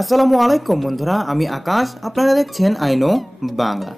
আসসালামু আলাইকুম বন্ধুরা আমি আকাশ। আপনারা দেখছেন আইনো বাংলা।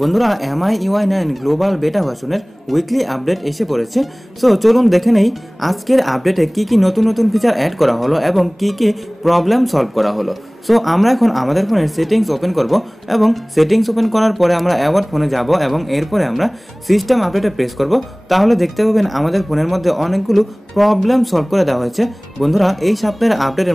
বন্ধুরা এমআই ইউআই নাইন গ্লোবাল বেটা ভার্সনের উইকলি আপডেট এসে পড়েছে। সো চলুন দেখে নেই আজকের আপডেটে কি কি নতুন নতুন ফিচার অ্যাড করা হলো এবং কি কি প্রবলেম সলভ করা হলো। সো আমরা এখন আমাদের ফোনের সেটিংস ওপেন করব এবং সেটিংস ওপেন করার পরে আমরা অ্যাওয়ার্ড ফোনে যাব এবং এরপরে আমরা সিস্টেম আপডেটে প্রেস করব। তাহলে দেখতে পাবেন আমাদের ফোনের মধ্যে অনেকগুলো প্রবলেম সলভ করে দেওয়া হয়েছে। বন্ধুরা, এই সপ্তাহের আপডেটের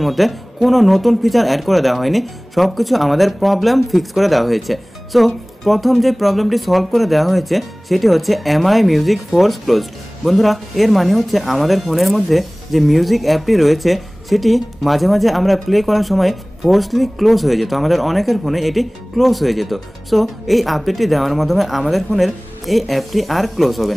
মধ্যে কোনো নতুন ফিচার অ্যাড করে দেওয়া হয়নি। সব কিছু আমাদের প্রবলেম ফিক্স করে দেওয়া হয়েছে। সো প্রথম যে প্রবলেমটি সলভ করে দেওয়া হয়েছে, সেটি হচ্ছে এমআই মিউজিক ফোর্স ক্লোজড বন্ধুরা, এর মানে হচ্ছে আমাদের ফোনের মধ্যে যে মিউজিক অ্যাপটি রয়েছে, সেটি মাঝে মাঝে আমরা প্লে করার সময় ফোর্সলি ক্লোজ হয়ে যেত। আমাদের অনেকের ফোনে এটি ক্লোজ হয়ে যেত। সো এই আপডেটটি দেওয়ার মাধ্যমে আমাদের ফোনের এই অ্যাপটি আর ক্লোজ হবে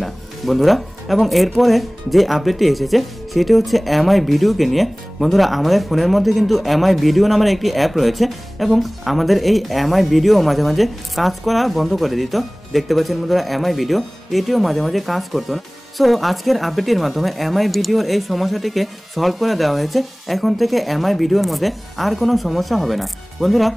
না। বন্ধুরা এবং এরপরে যে আপডেটটি এসেছে, সেটি হচ্ছে এমআই ভিডিওকে নিয়ে। বন্ধুরা, আমাদের ফোনের মধ্যে কিন্তু এমআই ভিডিও নামের একটি অ্যাপ রয়েছে এবং আমাদের এই এমআই ভিডিও মাঝে মাঝে কাজ করা বন্ধ করে দিত। দেখতে পাচ্ছেন বন্ধুরা এমআই ভিডিও এটিও মাঝে মাঝে কাজ করতো না। সো আজকের আপডেটের মাধ্যমে এমআই ভিডিওর এই সমস্যাটিকে সলভ করে দেওয়া হয়েছে। এখন থেকে এমআই ভিডিওর মধ্যে আর কোনো সমস্যা হবে না। বন্ধুরা,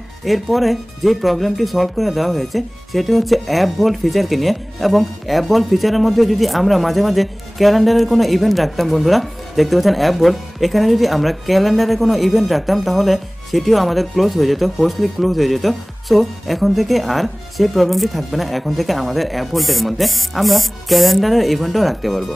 এরপরে যে প্রবলেমটি সলভ করে দেওয়া হয়েছে, সেটি হচ্ছে অ্যাপ ভোল্ট ফিচারকে নিয়ে। এবং অ্যাপ ভোল্ট ফিচারের মধ্যে যদি আমরা মাঝে মাঝে ক্যালেন্ডারের কোনো ইভেন্ট রাখতাম, বন্ধুরা, দেখতে পাচ্ছেন অ্যাপ ভোল্ট এখানে যদি আমরা ক্যালেন্ডারে কোনো ইভেন্ট রাখতাম, তাহলে সেটিও আমাদের ক্লোজ হয়ে যেত ফোর্সলি ক্লোজ হয়ে যেত। সো এখন থেকে আর সেই প্রবলেমটি থাকবে না, এখন থেকে আমাদের অ্যাপ ভোল্টের মধ্যে আমরা ক্যালেন্ডারের ইভেন্টও রাখতে পারব।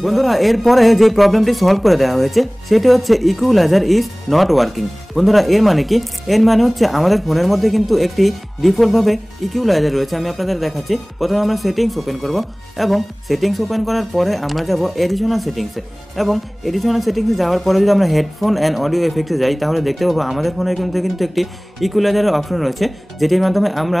বন্ধুরা, এরপরে যে প্রবলেমটি সলভ করে দেওয়া হয়েছে, সেটি হচ্ছে ইকুলাইজার ইজ নট ওয়ার্কিং বন্ধুরা, এর মানে কি? এর মানে হচ্ছে আমাদের ফোনের মধ্যে কিন্তু একটি ডিফল্টভাবে ইকুলাইজার রয়েছে। আমি আপনাদের দেখাচ্ছি। প্রথমে আমরা সেটিংস ওপেন করব এবং সেটিংস ওপেন করার পরে আমরা যাব এডিশনাল সেটিংসে এবং এডিশনাল সেটিংসে যাওয়ার পরে যদি আমরা হেডফোন অ্যান্ড অডিও এফেক্টে যাই, তাহলে দেখতে পাবো আমাদের ফোনের কিন্তু কিন্তু একটি ইকুলাইজারের অপশন রয়েছে, যেটির মাধ্যমে আমরা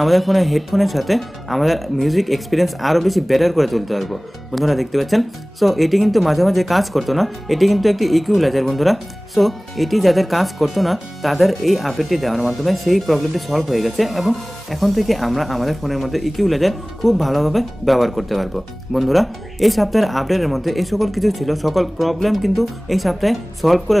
আমাদের ফোনের হেডফোনের সাথে আমাদের মিউজিক এক্সপিরিয়েন্স আরও বেশি বেটার করে তুলতে পারব। বন্ধুরা, দেখতে পাচ্ছেন? সো এটি কিন্তু মাঝে মাঝে কাজ করতো না। এটি কিন্তু একটি ইকুইলাইজার বন্ধুরা। সো এটি যাদের কাজ করতো না, তাদের এই আপডেটটি দেওয়ার মাধ্যমে সেই প্রবলেমটি সলভ হয়ে গেছে এবং এখন থেকে আমরা আমাদের ফোনের মধ্যে ইকুইলাইজার খুব ভালোভাবে ব্যবহার করতে পারব। বন্ধুরা, এই সপ্তাহের আপডেটের মধ্যে এই সকল কিছু ছিল। সকল প্রবলেম কিন্তু এই সপ্তাহে সলভ করে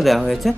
দেওয়া হয়েছে।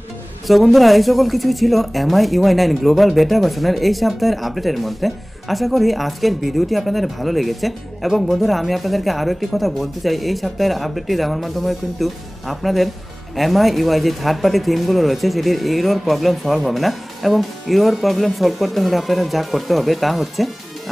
সো বন্ধুরা, এই সকল কিছুই ছিল এমআই ইউআই নাইন গ্লোবাল বেটা ভার্সনের এই সপ্তাহের আপডেটের মধ্যে। আশা করি আজকের ভিডিওটি আপনাদের ভালো লেগেছে এবং বন্ধুরা, আমি আপনাদেরকে আরও একটি কথা বলতে চাই। এই সপ্তাহের আপডেটটি দেওয়ার মাধ্যমে কিন্তু আপনাদের এমআই ইউআই যে থার্ড পার্টি থিমগুলো রয়েছে, সেটির ইরোর প্রবলেম সলভ হবে না। এবং ইরোর প্রবলেম সলভ করতে হলে আপনারা যা করতে হবে তা হচ্ছে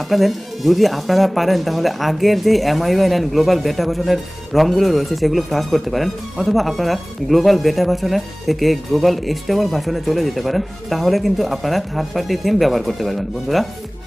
আপনাদের, যদি আপনারা পারেন তাহলে আগের যে এমআইওয়াই নাইন গ্লোবাল বেটা ভার্সনের রমগুলো রয়েছে সেগুলো ফ্লাশ করতে পারেন, অথবা আপনারা গ্লোবাল বেটা ভার্সনে থেকে গ্লোবাল স্টেবল ভার্সনে চলে যেতে পারেন, তাহলে কিন্তু আপনারা থার্ড পার্টি থিম ব্যবহার করতে পারবেন। বন্ধুরা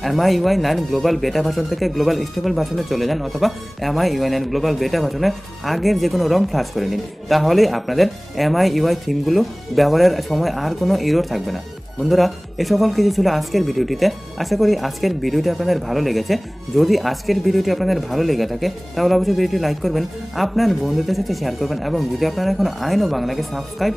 MI UI nine global beta version থেকে গ্লোবাল স্টেবল ভার্সনে চলে যান, অথবা এমআই ইউআই নাইন গ্লোবাল বেটা ভার্সনের আগের যে কোনো রং ফ্লাশ করে নিন। তাহলেই আপনাদের এমআই ইউআই থিমগুলো ব্যবহারের সময় আর কোনো ইরোর থাকবে না। বন্ধুরা এ সকল কিছু ছিল আজকের ভিডিওটিতে। আশা করি আজকের ভিডিওটি আপনাদের ভালো লেগেছে। যদি আজকের ভিডিওটি আপনাদের ভালো লেগে থাকে, তাহলে অবশ্যই ভিডিওটি লাইক করবেন, আপনার বন্ধুদের সাথে শেয়ার করবেন এবং যদি আপনারা এখন আইন বাংলাকে সাবস্ক্রাইব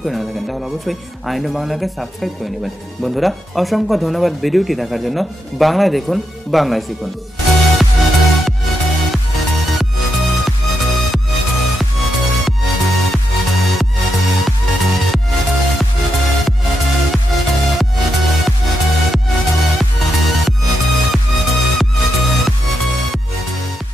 করে না থাকেন, তাহলে অবশ্যই আইন বাংলাকে সাবস্ক্রাইব করে নেবেন। বন্ধুরা, অসংখ্য ধন্যবাদ ভিডিওটি দেখার জন্য। বাংলায় দেখুন, বাংলায় শিখুন।